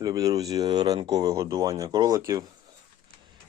Любі друзі, ранкове годування кроликів.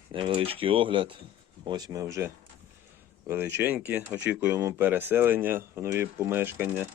Невеличкий огляд. Ось ми вже величенькі. Очікуємо переселення в нові помешкання.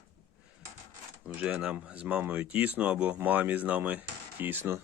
Вже нам з мамою тісно або мамі з нами тісно.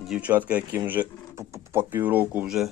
Дівчатка, яким вже по- півроку вже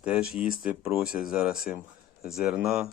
теж їсти просять зараз їм зерна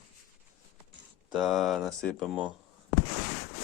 та насипемо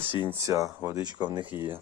сінця. Водичка в них є.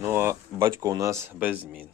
Ну а батько у нас без змін.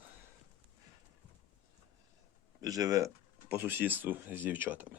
Живе по сусідству з дівчатами.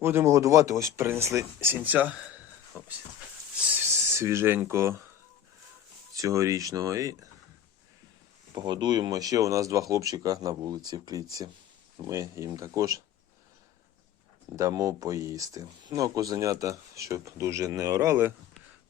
Будемо годувати, ось принесли сінця. Ось. Свіженького цьогорічного і погодуємо. Ще у нас два хлопчика на вулиці в клітці. Ми їм також дамо поїсти. Ну, а козенята, щоб дуже не орали,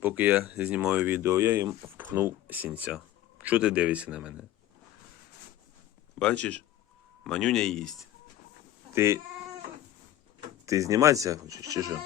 поки я знімаю відео, я їм впхнув сінця. Що ти дивишся на мене? Бачиш? Манюня їсть. Ти. Ти зніматися хочеш чи що?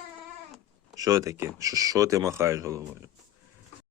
Що таке? Що, що ти махаєш головою?